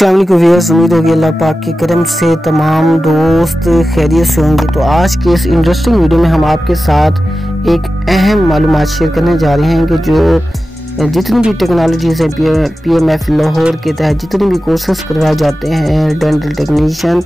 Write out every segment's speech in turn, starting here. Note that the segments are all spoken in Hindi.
को व्यवर्स उम्मीद होगी अल्लाह पाक के करम से तमाम दोस्त खैरियत से होंगे। तो आज के इस इंटरेस्टिंग वीडियो में हम आपके साथ एक अहम मालूम शेयर करने जा रहे हैं कि जो जितनी भी टेक्नोलॉजीज़ हैं पी एम एफ़ लाहौर के तहत जितने भी कोर्सेज करवाए जाते हैं डेंटल टेक्नीशियन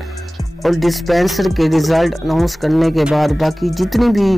और डिस्पेंसर के रिज़ल्ट अनाउंस करने के बाद बाकी जितने भी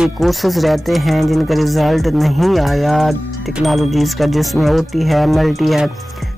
ये कोर्सेज रहते हैं, जिनका रिज़ल्ट नहीं आया टेक्नोलॉजीज़ का जिसमें ओ टी है एम है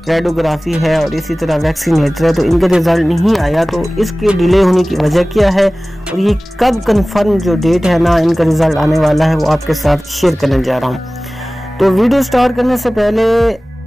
रेडोग्राफी है और इसी तरह वैक्सीनेटर है तो इनका रिज़ल्ट नहीं आया तो इसके डिले होने की वजह क्या है? और ये कब कन्फर्म जो डेट है ना, इनका रिज़ल्ट आने वाला है, वो आपके साथ शेयर करने जा रहा हूँ। तो वीडियो स्टार्ट करने से पहले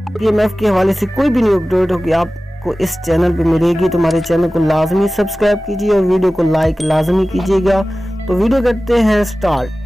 पी के हवाले से कोई भी न्यू अपडेट होगी आपको इस चैनल पे मिलेगी तो हमारे चैनल को लाजमी सब्सक्राइब कीजिए और वीडियो को लाइक लाजमी कीजिएगा। तो वीडियो करते हैं स्टार्ट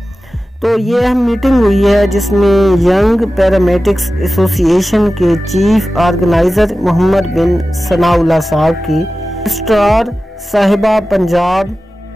तो ये हम मीटिंग हुई है, जिसमें यंग पैरामेटिक्स एसोसिएशन के चीफ ऑर्गेनाइजर मोहम्मद बिन सनाउल्ला साहब की स्टार साहिबा पंजाब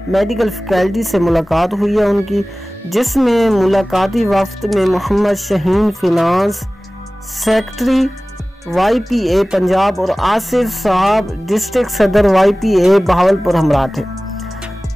मेडिकल फैकल्टी से मुलाकात हुई है उनकी, जिसमें मुलाकाती वक्त में Mohammad Shaheen finance secretary YPA Punjab और आसिफ साहब डिस्ट्रिक्ट सदर वाईपीए बहावलपुर हमरा थे।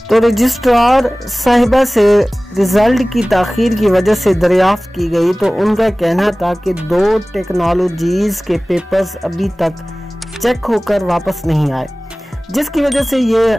तो रजिस्ट्रार साहिबा से रिज़ल्ट की तखीर की वजह से दरियाफ्त की गई तो उनका कहना था कि दो टेक्नोलॉजीज़ के पेपर्स अभी तक चेक होकर वापस नहीं आए। जिसकी वजह से ये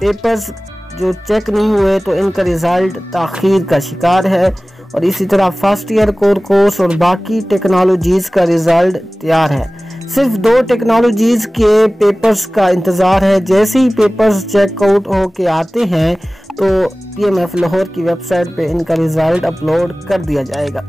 पेपर्स जो चेक नहीं हुए तो इनका रिज़ल्ट तखीर का शिकार है। और इसी तरह फ़र्स्ट ईयर कोर कोर्स और बाकी टेक्नोलॉजीज़ का रिज़ल्ट तैयार है। सिर्फ़ दो टेक्नोलॉजीज़ के पेपर्स का इंतज़ार है। जैसे ही पेपर्स चेकआउट हो के आते हैं तो पीएमएफ लाहौर की वेबसाइट पे इनका रिज़ल्ट अपलोड कर दिया जाएगा।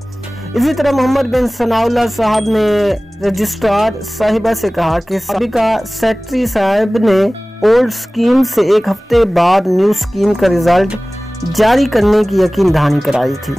इसी तरह मोहम्मद बिन सनाउल्ला साहब ने रजिस्ट्रार साहिबा से कहा कि सबका सेक्रेटरी साहब ने ओल्ड स्कीम से एक हफ़्ते बाद न्यू स्कीम का रिज़ल्ट जारी करने की यकीन दहानी कराई थी।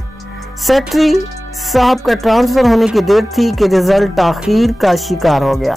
सेक्रेटरी साहब का ट्रांसफ़र होने की देर थी कि रिज़ल्ट आखिर का शिकार हो गया।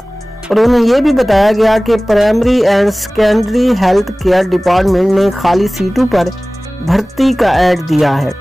और उन्हें यह भी बताया गया कि primary and secondary health care department ने खाली सीटों पर भर्ती का ऐड दिया है,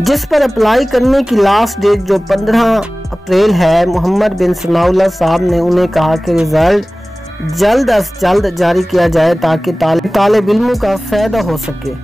जिस पर अप्लाई करने की लास्ट डेट जो 15 अप्रैल है, मोहम्मद बिन सनाउल्ला साहब ने उन्हें कहा कि रिज़ल्ट जल्द अज जल्द जारी किया जाए ताकि तालब इलमों का फ़ायदा हो सके।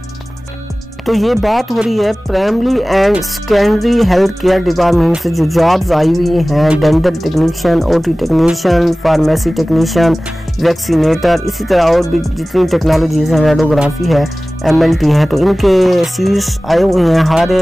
तो ये बात हो रही है primary and secondary health care department से जो जॉब्स आई हुई हैं dental technician OT technician pharmacy technician vaccinator इसी तरह और भी जितनी टेक्नोलॉजीज़ हैं रेडोग्राफी है एमएलटी है तो इनके सीट्स आए हुए हैं हर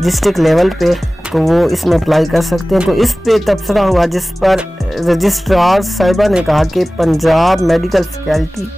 डिस्ट्रिक्ट लेवल पे तो वो इसमें अप्लाई कर सकते हैं। तो इस पे तबसरा हुआ जिस पर रजिस्ट्रार साहिबा ने कहा कि पंजाब मेडिकल फैकल्टी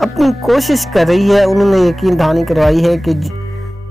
अपनी कोशिश कर रही है, उन्होंने यकीन दहानी करवाई है कि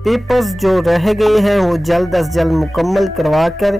पेपर्स जो रह गए हैं, वो जल्द अज जल्द मुकम्मल करवा कर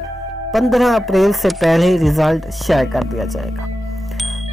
पंद्रह अप्रैल से पहले ही रिज़ल्ट शाये कर दिया जाएगा।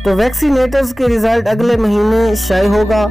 तो वैक्सीनेटर्स के रिज़ल्ट अगले महीने शाये होगा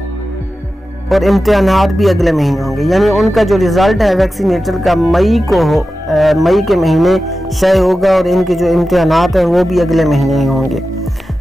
और इम्तहान भी अगले महीने होंगे। यानी उनका जो रिज़ल्ट है, वैक्सीनेटर का मई को हो मई के महीने शाये होगा और इनके जो इम्तहान हैं, वो भी अगले महीने ही होंगे।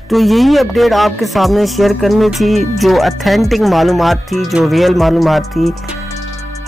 तो यही अपडेट आपके सामने शेयर करनी थी, जो अथेंटिक मालूम थी, जो रियल मालूम थी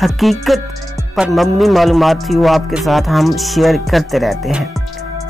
हकीकत पर मबनी मालूम थी, वो आपके साथ हम शेयर करते रहते हैं।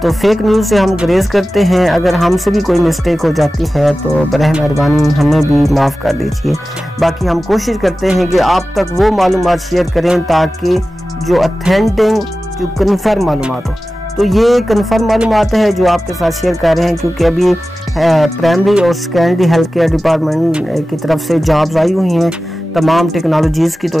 तो फेक न्यूज़ से हम ग्रेज करते हैं। अगर हमसे भी कोई मिस्टेक हो जाती है तो बर मेहरबानी, हमें भी माफ़ कर दीजिए। बाकी हम कोशिश करते हैं कि आप तक वो मालूम शेयर करें ताकि जो अथेंटिक जो कन्फर्म मालूम हो। तो ये कन्फर्म मालूम है जो आपके साथ शेयर कर रहे हैं, क्योंकि अभी प्राइमरी और सेकेंडरी हेल्थ केयर डिपार्टमेंट की तरफ़ से जॉब्स आई हुई हैं, तमाम टेक्नोलॉजीज़ की तो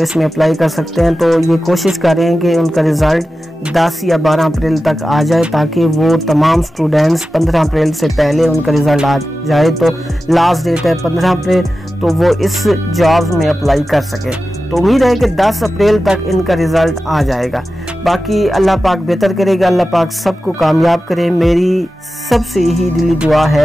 इसमें अप्लाई कर सकते हैं। तो ये कोशिश कर रहे हैं कि उनका रिज़ल्ट 10 या 12 अप्रैल तक आ जाए, ताकि वो तमाम स्टूडेंट्स 15 अप्रैल से पहले उनका रिज़ल्ट आ जाए। तो लास्ट डेट है 15 अप्रैल तो वो इस जॉब में अप्लाई कर सके। तो उम्मीद है कि 10 अप्रैल तक इनका रिज़ल्ट आ जाएगा। बाकी अल्लाह पाक बेहतर करेगा, अल्लाह पाक सबको कामयाब करे। मेरी सबसे यही दिली दुआ है,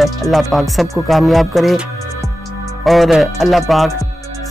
अल्लाह पाक सबको कामयाब करे और अल्लाह पाक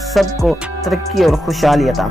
सबको तरक्की और खुशहाली अता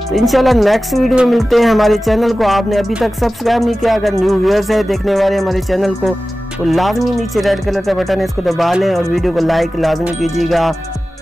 तो इंशाल्लाह नेक्स्ट वीडियो में मिलते हैं हमारे चैनल को। आपने अभी तक सब्सक्राइब नहीं किया, अगर न्यू व्यूअर्स है, देखने वाले हमारे चैनल को तो लाजमी नीचे रेड कलर का बटन है, इसको दबा लें और वीडियो को लाइक लाजमी कीजिएगा।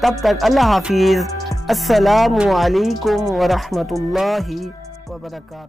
तब तक अल्लाह हाफिज़। असलकम वरहमल वर्का